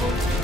level.